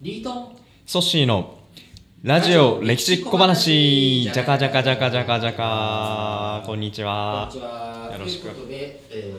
リートン。ソッシーのラジオ歴史小話。じゃかじゃかじゃかじゃかじゃかこんにちこんはにちは。よろしく。ということで、え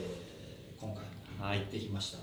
ー、今回やってきました、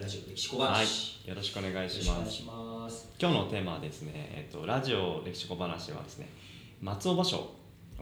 ラジオ歴史小はい。話、よろしくお願いよろします。しくお願いします。今日のテーマはですね、えっと、ラジオ歴史小話はですね松尾芭蕉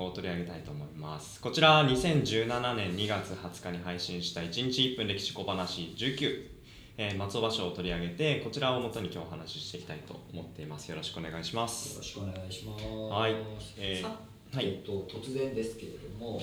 を取り上げたいと思います。こちら2017年2月20日に配信した1日1分歴史小話19、えー松尾芭蕉を取り上げてこちらをもとに今日お話ししていきたいと思っています。よろしくお願いしまよすろしくお願いします。はい。えーさはい。えっと突然ですけれども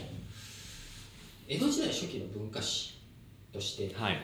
江戸時代初期の文化史として、はい。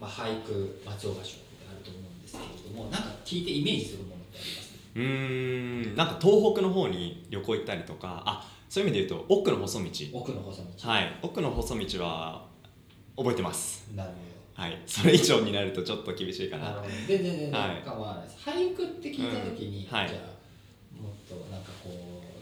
まあ、俳句松尾芭蕉ってあると思うんですけれどもなんか聞いてイメージするものってあります？うーん。なんか東北の方に旅行行ったりとかあそういう意味で言うと奥の細道。奥の細道。はい。奥の細道は覚えてます。なるはい。それ以上になるとちょっと厳しいかな。全然全然はい。構わないです、俳句って聞いた時に、うん。はい。じゃあもっとなんかこ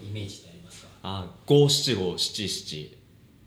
うイメージってありますか？あ五七五七七。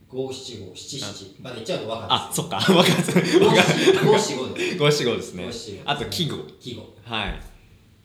五七五七七。まで言っちゃうと分かる。あそっか。分かる。五七五で。す五七五ですね。あと季語季語はい。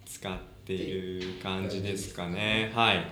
使っている感じですかね。はい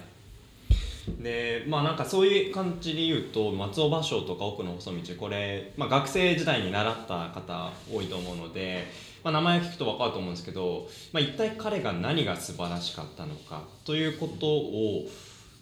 でまあなんかそういう感じで言うと松尾芭蕉とか奥の細道これ、まあ、学生時代に習った方多いと思うので、まあ、名前を聞くと分かると思うんですけど、まあ、一体彼が何が素晴らしかったのかということを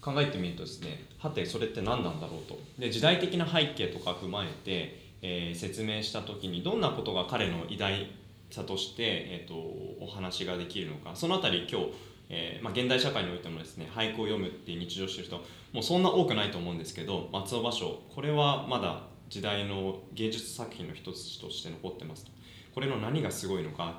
考えてみるとですねはてそれって何なんだろうと。で時代的な背景とか踏まえて、えー説明した時にどんなことが彼の偉大さとして、えー、とお話ができるのかそのあたり今日、えーまあ、現代社会においてもですね俳句を読むっていう日常してる人もうそんな多くないと思うんですけど松尾芭蕉これはまだ時代の芸術作品の一つとして残ってますと。これの何がすごいのか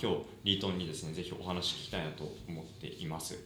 今日リートンにですねぜひお話聞きたいなと思っています。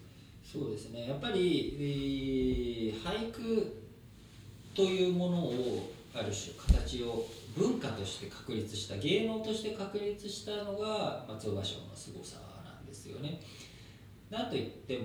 そうですね。やっぱり、えー俳句というものをある種形を文化として確立した芸能として確立したのが松尾芭蕉の凄さなんですよね。なんといっても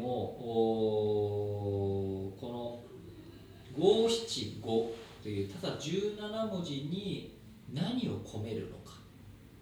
この五七五というただ17文字に何を込めるのか。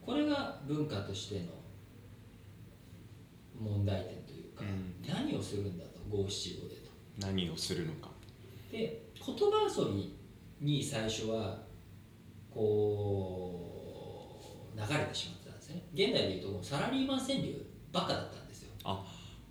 これが文化としての問題点というか、うん。何をするんだと五七五でと。何をするのか。で言葉遊びに最初はこう流れてしまってたんですね。現代でいうとサラリーマン川柳ばっかだったんですよ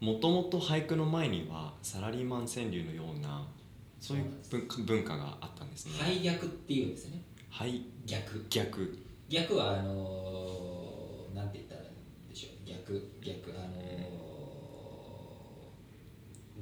もともと俳句の前にはサラリーマン川柳のようなそういう文化文化があったんですね。敗逆っていうんですね。はい逆。逆。逆はあのーなんて言ったらいいんでしょう逆逆あの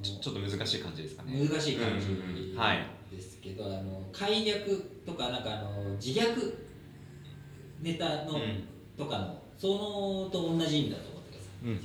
ーちょちょっと難しい感じですかね。難しい感じうん。うんうんはい。ですけど、あの開逆とかなんかあの自虐ネタの、うん。とかのそのと同じ意味だと思ってくださうん。い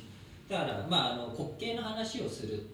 だからまああの滑稽な話をする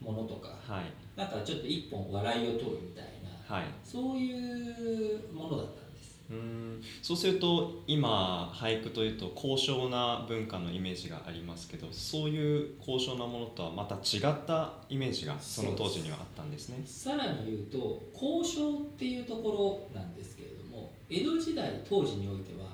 ものとかはい。なんかちょっと一本笑いを取るみたいなはい。そういうものだったんです。うーん。そうすると今俳句というと高尚な文化のイメージがありますけどそういう高尚なものとはまた違ったイメージがその当時にはあったんですね。さらに言うと交渉っていうところなんですけれども江戸時代当時においては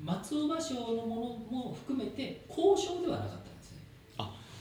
松尾芭蕉のものも含めて交渉ではなかったんですね。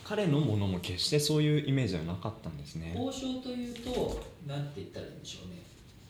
彼のものも決してそういうイメージはなかったんですね。交渉というと何て言ったらいいんでしょうね。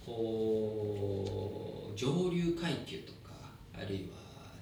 こう上流階級とかあるいは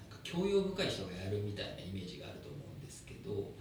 なんか教養深い人がやるみたいなイメージがあると思うんですけど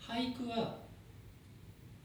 俳句は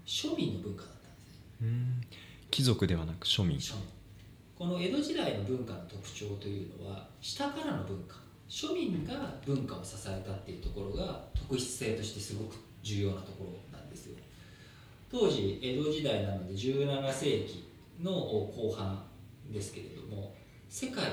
庶民の文化だったんですね。うーん。貴族ではなく庶民。庶民。この江戸時代の文化の特徴というのは下からの文化庶民が文化を支えたっていうところが特筆性としてすごく重要なところなんですよ。当時江戸時代なので17世紀の後半ですけれども世界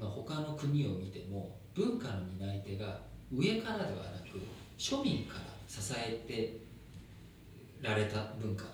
の他の国を見ても文化の担い手が上からではなく庶民から支えてられた文化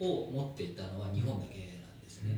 を持っていたのは日本だけなんですね、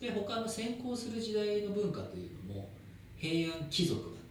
で他の先行する時代の文化というのも平安貴族だったりとか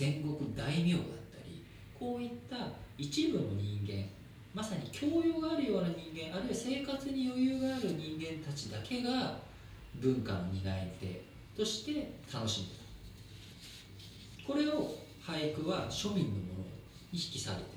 戦国大名だったりこういった一部の人間まさに教養があるような人間あるいは生活に余裕がある人間たちだけが文化の担い手として楽しんでた。これを俳句は庶民のものに引き下げていっ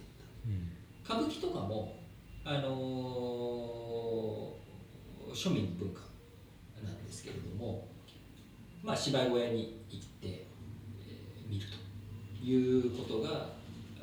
た歌舞伎とかも、あのー庶民の文化なんですけれども、まあ、芝居小屋に行って、いうことが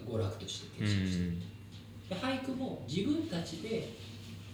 娯楽としてう定着している、ん。で俳句も自分たちで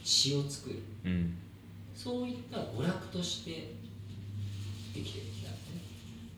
詩を作る。うん。そういった娯楽としてできてきたんです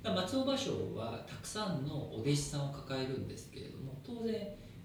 ね。松尾芭蕉はたくさんのお弟子さんを抱えるんですけれども当然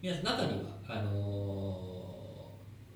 皆さん中にはあのー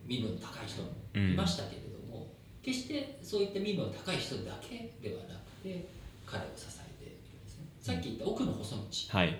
身分の高い人もいましたけれども、決してそういった身分の高い人だけではなくて彼を支えているんですね。さっき言った奥の細道。はい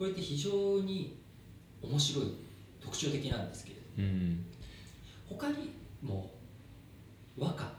これって非常に面白い特徴的なんですけれど。もうん他にも和歌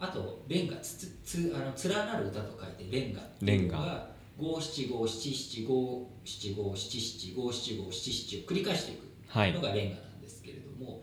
あと連歌つつつあの連なる歌と書いて連歌。っていうのが五七五七七五七五七七五七五七七を繰り返していくはいのが連歌なんですけれども、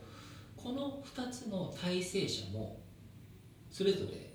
この2つの大成者もそれぞれ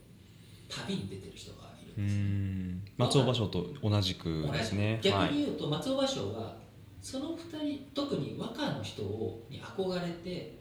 旅に出てる人がうん。松尾芭蕉と同じくですね。逆はい。に言うと松尾芭蕉はその2人特に和歌の人をに憧れて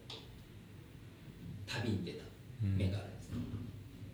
旅に出た。うん。面があるんですね、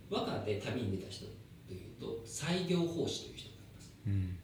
和歌で旅に出た人というと西行法師という人がいます。うん。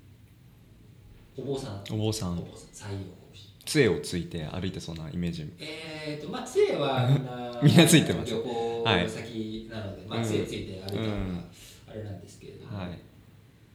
お坊さん。お坊さん。お坊さん西行法師杖をついて歩いてそうなイメージ。えーとまあ杖はみんな みんなついてます。旅行はい先なので、まあ、うん。杖ついて歩いた方がうんあれなんですけれども、はい。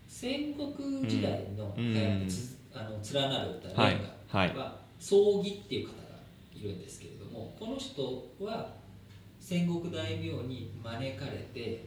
戦国時代のうん。あの連なる歌はい。連歌はい。は葬儀っていう方がいるんですけれどもこの人は戦国大名に招かれて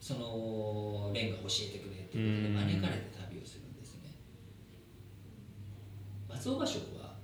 その蓮が教えてくれっていうことで招かれて旅をするんですね。松尾芭蕉は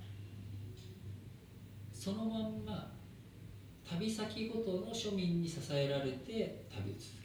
そのまんま旅先ごとの庶民に支えられて旅を続ける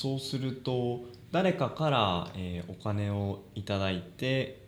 そうすると誰かから、えーお金をいただいて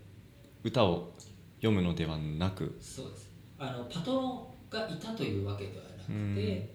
歌を読むのではなく。そうです。あのパトロンがいたというわけではなくうん。て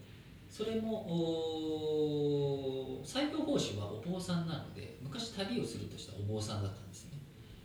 それもおー西行法師はお坊さんなので昔旅をするとしたらお坊さんだったんですね。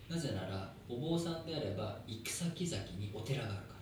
なぜならお坊さんであれば行く先々にお寺があるから。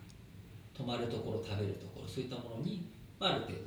泊まるところ食べるところそういったものにまあある程度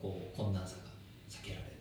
こう困難さが避けられる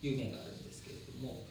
という面があるんですけれども。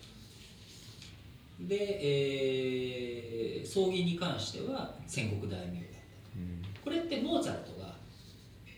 で、えー葬儀に関しては戦国大名だったと。これってモーツァルトが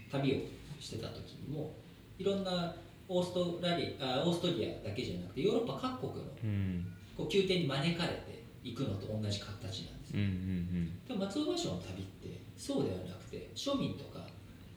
旅をしてた時にもいろんなオーストラリあオーストリアだけじゃなくてヨーロッパ各国のうん。こう宮廷に招かれて行くのと同じ形なんです。うんうん。でも松尾芭蕉の旅ってそうではなくて庶民とか、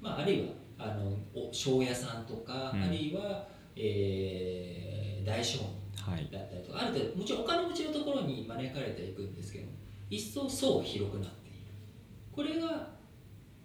まあ、あるいはあのお庄屋さんとか、うん。あるいは、えー大商人うんはい。だったりとかある程度もちろんお金持ちのところに招かれていくんですけど一層層が広くなっている。これが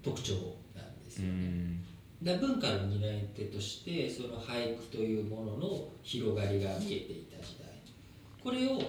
特徴なんですうよね、ん。だ文化の担い手としてその俳句というものの広がりが見えていた時代。これを、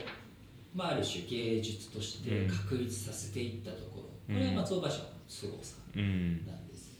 まあ、ある種芸術として確立させていったところ、これは松尾芭蕉の凄さうんなんです、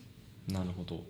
なるほど、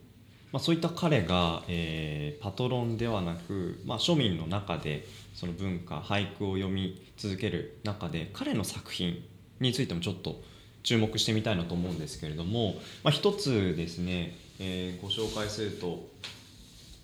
まあ、そういった彼が、えーパトロンではなく、まあ、庶民の中でその文化俳句を読み続ける中で彼の作品についてもちょっと注目してみたいなと思うんですけれども、まあ、一つですね、えーご紹介すると、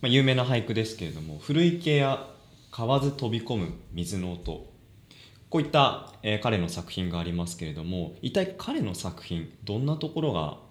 まあ、有名な俳句ですけれども「古池や河津飛び込む水の音」こういった、えー彼の作品がありますけれども一体彼の作品どんなところが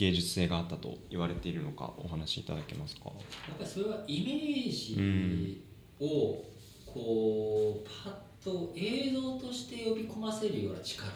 芸術性があったと言われているのかお話しいただけますか？やっぱりそれはイメージをこうパッと映像として呼び込ませるような力。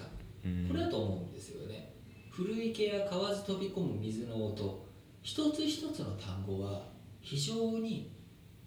うん。これだと思うんですよね。古池や河津飛び込む水の音。一つ一つの単語は非常に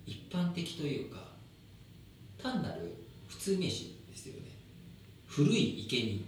一般的というか単なる普通名詞ですよね。古い池に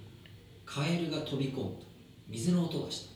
カエルが飛び込むと水の音がした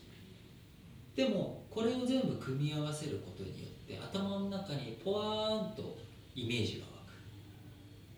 でもこれを全部組み合わせることによって頭の中にポワーンとイメージが湧く。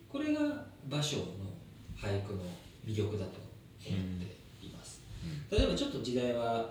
これが芭蕉の俳句の魅力だと思っています、例えばちょっと時代は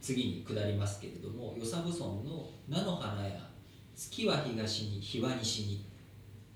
次に下りますけれども与謝蕪村の「菜の花や月は東に日は西に」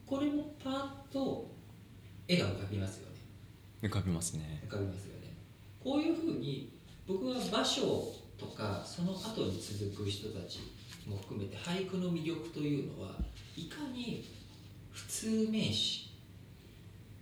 これもパッと絵が浮かびますよね。浮かびますね。浮かびますよね。こういうふうに僕は場所とかその後に続く人たちも含めて俳句の魅力というのはいかに普通名詞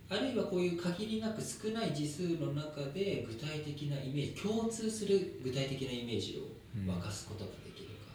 あるいはこういう限りなく少ない字数の中で具体的なイメージ共通する具体的なイメージを沸かすことができるか、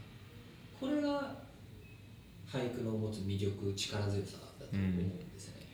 これが俳句の持つ魅力力強さだと思うんですね、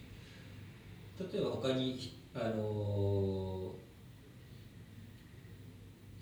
例えば他にあの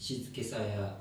静けさや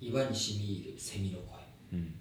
岩にしみ入るセミの声。うん。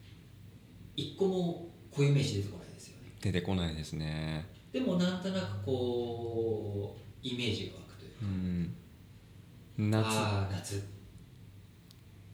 一個もこういう名詞出てこないですよね。出てこないですね。でもなんとなくこうイメージが湧くというか。うん。夏ああ夏。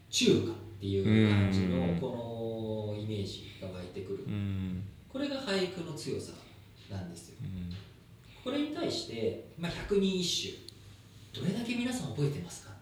中華っていう感じのうんこのイメージが湧いてくる。うん。これが俳句の強さなんですよ。うん。これに対して、まあ、百人一首。どれだけ皆さん覚えてますか？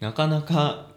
なかなか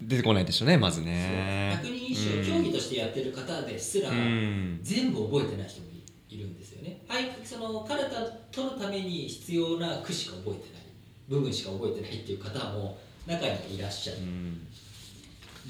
出てこないでしょうねまずね。百人一首を競技としてやってる方ですら、うん。全部覚えてない人もいるんですよね。俳句その彼らとのために必要な句しか覚えてない部分しか覚えてないっていう方も中にはいらっしゃうん。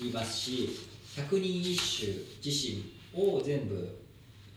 いますし百人一首自身を全部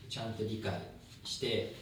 ちゃんと理解して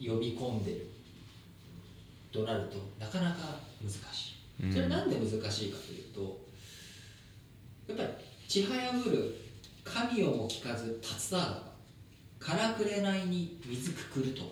呼び込んでるとなるとなかなか難しい。それはなんで難しいかというとやっぱり「ちはやぶる神をも聞かず立つだからくれないに水くくるとは」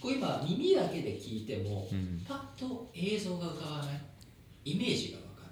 こう今耳だけで聞いてもうん。パッと映像が浮かばない。イメージが湧かない。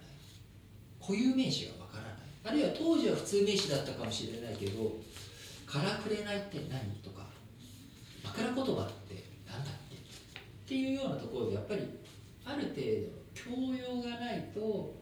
固有名詞がわからない。あるいは当時は普通名詞だったかもしれないけど「からくれないって何?」とか「枕言葉って何だっけ?」っていうようなところでやっぱりある程度の教養がないと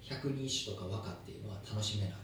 百人一首とか和歌っていうのは楽しめない。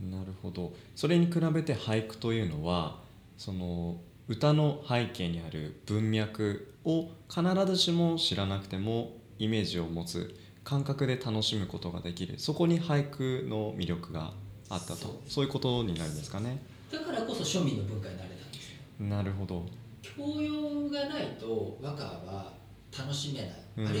なるほど。それに比べて俳句というのはその歌の背景にある文脈を必ずしも知らなくてもイメージを持つ感覚で楽しむことができる。そこに俳句の魅力があったと。そういうことになるんですかね。だからこそ庶民の文化になれたんですよ。なるほど。教養がないと和歌は楽しめない、うん。ある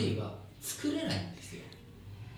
いは作れないんですよ。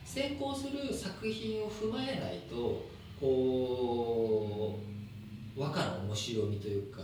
先行する作品を踏まえないとこう和歌の面白みというか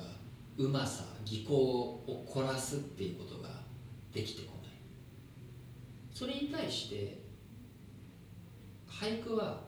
うまさ技巧を凝らすっていうことができてこない。それに対して俳句は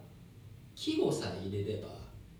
季語さえ入れれば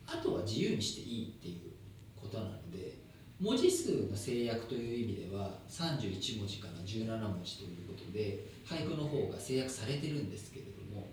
あとは自由にしていいっていうことなので文字数の制約という意味では31文字から17文字ということで俳句の方が制約されてるんですけれども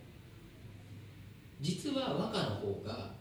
実は和歌の方が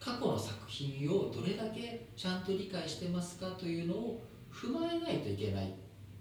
過去の作品をどれだけちゃんと理解してますかというのを踏まえないといけないっ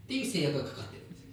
ていう制約がかかってるんですね。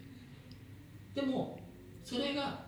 でもそれが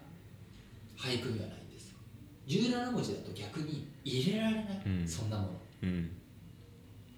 俳句にはないんですよ。17文字だと逆に入れられない、うん。そんなもの。うん。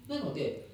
なので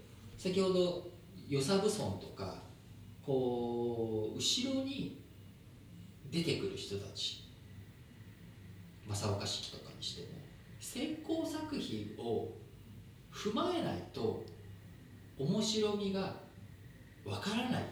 先ほど与謝蕪村とかこう後ろに出てくる人たち。正岡式とかにしても。先行作品を踏まえないと面白みがわからないっ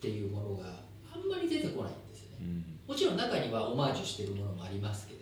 ていうものがあんまり出てこないんですね。うん。もちろん中にはオマージュしているものもありますけれ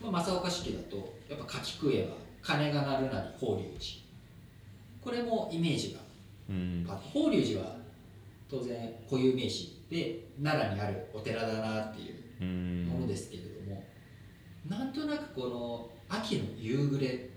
ども、まあ、正岡式だとやっぱ書き食えば鐘が鳴るなり法隆寺これもイメージが。うん。法隆寺は当然固有名詞で奈良にあるお寺だなっていううん。ものですけれども、なんとなくこの秋の夕暮れ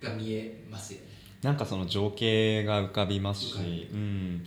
が見えますよね。なんかその情景が浮かびますしうん、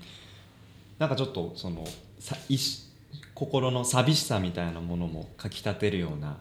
なんかちょっとそのさいし心の寂しさみたいなものもかきたてるような、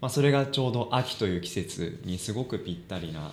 まあ、それがちょうど秋という季節にすごくぴったりな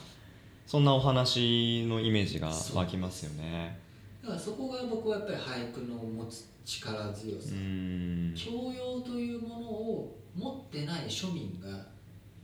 そんなお話のイメージが湧きますよね。だからそこが僕はやっぱり俳句の持つ力強さ、うん。教養というものを持ってない庶民が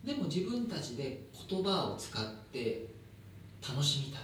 でも自分たちで言葉を使って楽しみたい。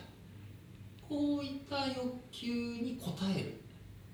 こういった欲求に応える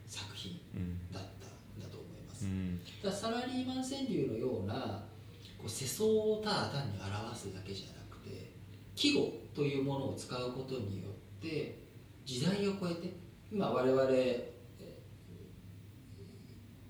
作品うんだったんだと思います、うん。だサラリーマン川柳のようなこう世相をただ単に表すだけじゃなくて季語というものを使うことによって時代を超えて今我々えー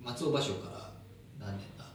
松尾芭蕉から何年だ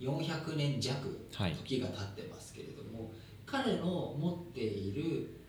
？400年弱はい。時が経ってますけれども、彼の持っている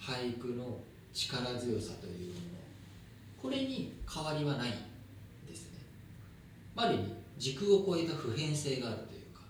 俳句の力強さというものこれに変わりはないんですね。ある意味時空を超えた普遍性があるというか、ま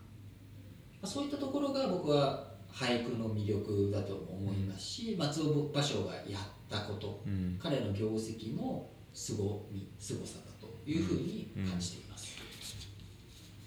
あ、そういったところが僕は俳句の魅力だと思いますし、松尾芭蕉がやったことうん。彼の業績の凄み凄さだというふうに感じています、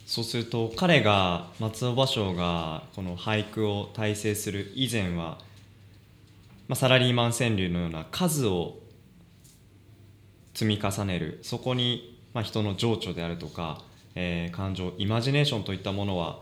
そうすると彼が松尾芭蕉がこの俳句を大成する以前は、まあ、サラリーマン川柳のような数を積み重ねるそこに、まあ、人の情緒であるとか、えー感情イマジネーションといったものは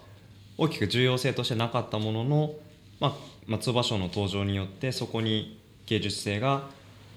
大きく重要性としてなかったものの、まあ、松尾芭蕉の登場によってそこに芸術性が、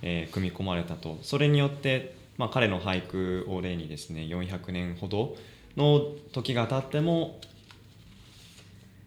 えー組み込まれたと。それによって、まあ、彼の俳句を例にですね400年ほどの時が経っても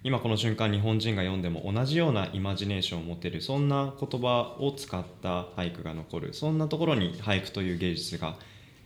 今この瞬間日本人が読んでも同じようなイマジネーションを持てるそんな言葉を使った俳句が残る。そんなところに俳句という芸術が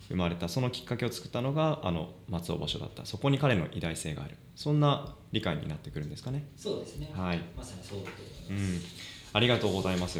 生まれたそのきっかけを作ったのがあの松尾芭蕉だった。そこに彼の偉大性がある。そんな理解になってくるんですかね。そうですね、はい。まさにそうだとう思います、ん。ありがとうございます。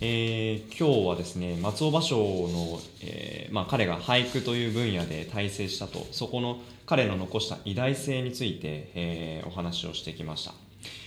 えー今日はですね松尾芭蕉の、えーまあ、彼が俳句という分野で大成したとそこの彼の残した偉大性について、えーお話をしてきました。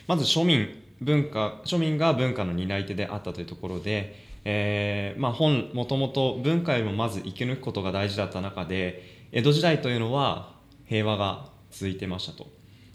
まず庶民文化庶民が文化の担い手であったというところで、えーまあ、本もともと文化よりもまず生き抜くことが大事だった中で江戸時代というのは平和が続いてましたと。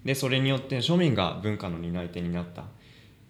でそれによって庶民が文化の担い手になった。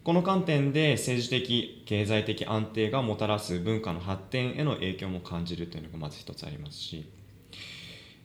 この観点で政治的経済的安定がもたらす文化の発展への影響も感じるというのがまず一つありますし、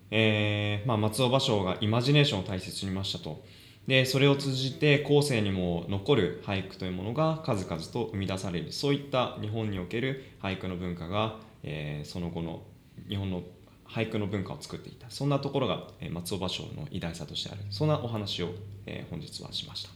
えーまあ、松尾芭蕉がイマジネーションを大切にしましたと。でそれを通じて後世にも残る俳句というものが数々と生み出される。そういった日本における俳句の文化が、えーその後の日本の俳句の文化を作っていた。そんなところが、えー松尾芭蕉の偉大さとしてある。そんなお話を、えー本日はしました。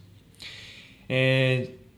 えー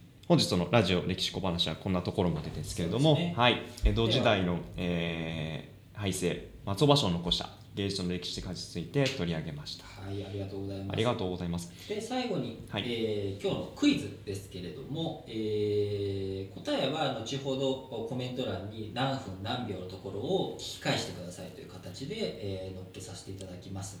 本日のラジオ歴史小話はこんなところまでですけれども、ね。はい、江戸時代の、えー俳声松尾芭蕉の残した芸術の歴史的価値について取り上げました。はいありがとうございます。ありがとうございます。で最後に、はい。えー今日のクイズですけれども、えー答えは後ほどコメント欄に何分何秒のところを聞き返してくださいという形で、えー載っけさせていただきます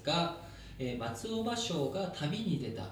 が、えー松尾芭蕉が旅に出た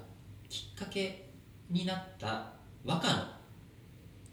きっかけになった和歌の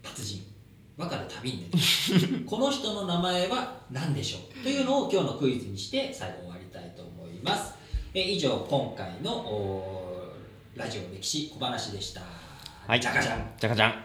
達人和歌で旅に出た この人の名前は何でしょう？というのを今日のクイズにして最後終わりたいと思います。えー以上今回のラジオ歴史小話でした。はい。じゃかじゃんじゃかじゃん